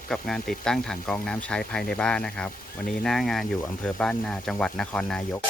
บกับงานติดตั้งถังกรองน้ำใช้ภายในบ้านนะครับ วันนี้หน้างานอยู่อำเภอบ้านนาจังหวัดนครนายก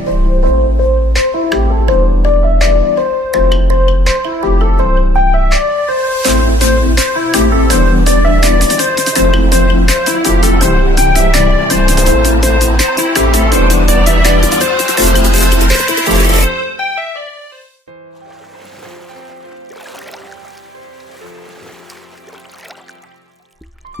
วัน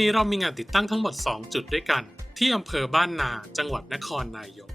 นี้เรามีงานติดตั้งทั้งหมด 2 จุดด้วยกัน ที่อำเภอบ้านนา จังหวัดนครนายก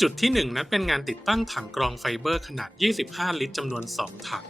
จุดที่ 1 นั้นเป็นงานติดตั้งถังกรองไฟเบอร์ขนาด 25 ลิตรจำนวน 2 ถัง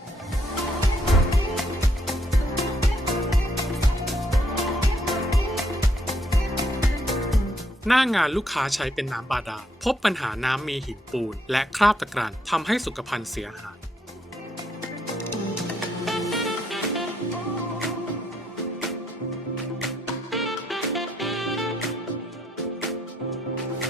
หน้างานลูกค้าใช้เป็นน้ำบาดาลพบปัญหาน้ำมีหินปูน และคราบตะกรันทำให้สุขภัณฑ์เสียหาย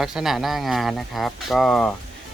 ลักษณะหน้างานนะครับ ก็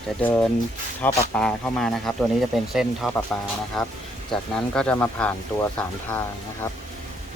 จะเดินท่อประปาเข้ามานะครับ ตัวนี้จะเป็นเส้นท่อประปานะครับ จากนั้นก็จะมาผ่านตัวสามทางนะครับ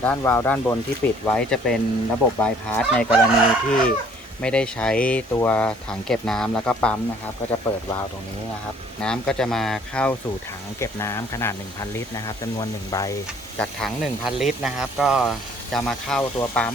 ด้านวาล์วด้านบนที่ปิดไว้จะเป็นระบบบายพาสในกรณีที่ไม่ได้ใช้ตัวถังเก็บน้ำแล้วก็ปั๊มนะครับ ก็จะเปิดวาล์วตรงนี้นะครับ น้ำก็จะมาเข้าสู่ถังเก็บน้ำขนาด 1,000 ลิตรนะครับจำนวน1ใบ จากถัง 1,000 ลิตรนะครับ ก็จะมาเข้าตัวปั๊ม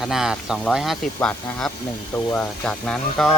ขนาด 250 วัตต์นะครับ 1 ตัว จากนั้นก็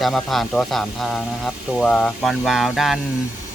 จะมาผ่านตัว 3 ทางนะครับ ตัวบอลวาล์วด้าน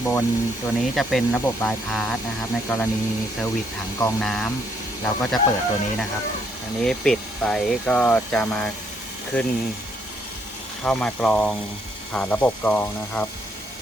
บนตัวนี้จะเป็นระบบบายพาสนะครับ ในกรณีเซอร์วิสถังกองน้ำเราก็จะเปิดตัวนี้นะครับ อันนี้ปิดไปก็จะมาขึ้นเข้ามากรองผ่านระบบกรองนะครับ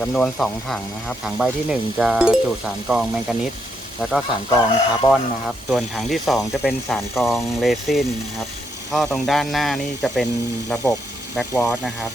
จำนวน 2 ถังนะครับ ถังใบที่ 1 จะจุสารกรองแมงกานิส แล้วก็สารกรองคาร์บอนนะครับ ส่วนถังที่ 2 จะเป็นสารกรองเรซินนะครับ ท่อตรงด้านหน้านี่จะเป็นระบบแบ็กวอร์นะครับ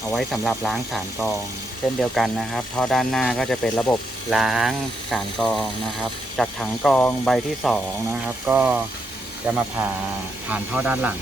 เอาไว้สำหรับล้างสารกรอง เช่นเดียวกันนะครับ ท่อด้านหน้าก็จะเป็นระบบล้างสารกรองนะครับ จากถังกรองใบที่สองนะครับ ก็จะมาผ่าผ่านท่อด้านหลัง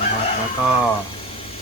นะครับ แล้วก็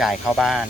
จ่ายเข้าบ้าน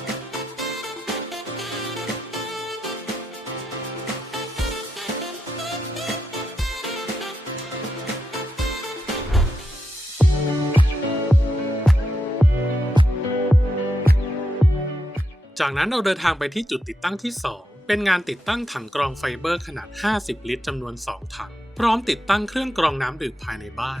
จากนั้นเราเดินทางไปที่จุดติดตั้งที่ 2 เป็นงานติดตั้งถังกรองไฟเบอร์ขนาด 50 ลิตรจำนวน 2 ถัง พร้อมติดตั้งเครื่องกรองน้ำดื่มภายในบ้าน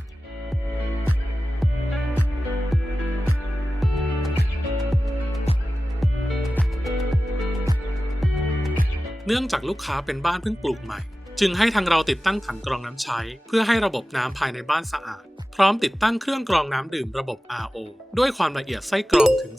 เนื่องจากลูกค้าเป็นบ้านเพิ่งปลูกใหม่ จึงให้ทางเราติดตั้งถังกรองน้ำใช้ เพื่อให้ระบบน้ำภายในบ้านสะอาด พร้อมติดตั้งเครื่องกรองน้ำดื่มระบบ RO ด้วยความละเอียดไส้กรองถึง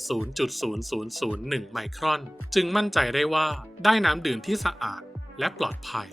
0.0001 ไมครอน จึงมั่นใจได้ว่าได้น้ำดื่มที่สะอาดและปลอดภัย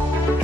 อัน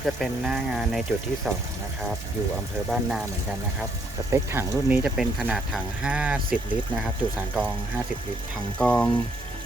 นี้จะเป็นหน้างานในจุดที่ 2 นะครับ อยู่อำเภอบ้านนาเหมือนกันนะครับ สเปคถังรุ่นนี้จะเป็นขนาดถัง 50 ลิตรนะครับ จุสารกอง 50 ลิตร ถังกอง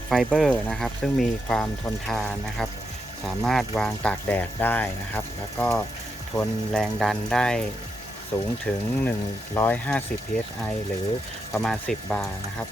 ไฟเบอร์นะครับ ซึ่งมีความทนทานนะครับ สามารถวางตากแดดได้นะครับ แล้วก็ทนแรงดันได้สูงถึง 150 psi หรือประมาณ 10 บาร์นะครับ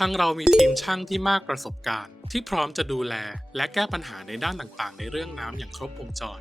ทางเรามีทีมช่างที่มากประสบการณ์ ที่พร้อมจะดูแล และแก้ปัญหาในด้านต่างๆ ในเรื่องน้ำอย่างครบวงจร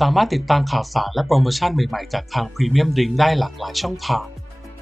สามารถติดตามข่าวสารและโปรโมชั่นใหม่ๆ จากทาง Premium Drink ได้หลากหลายช่องทาง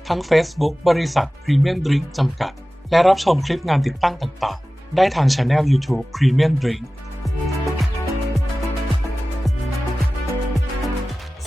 ทั้ง Facebook บริษัท Premium Drink จำกัด และรับชมคลิปงานติดตั้งต่างๆ ได้ทางช anel YouTube Premium Drink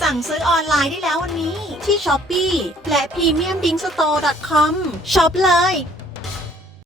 สั่งซื้อออนไลน์ได้แล้ววันนี้ที่ Shopee และ premiumdrinkstore.com ช็อปเลย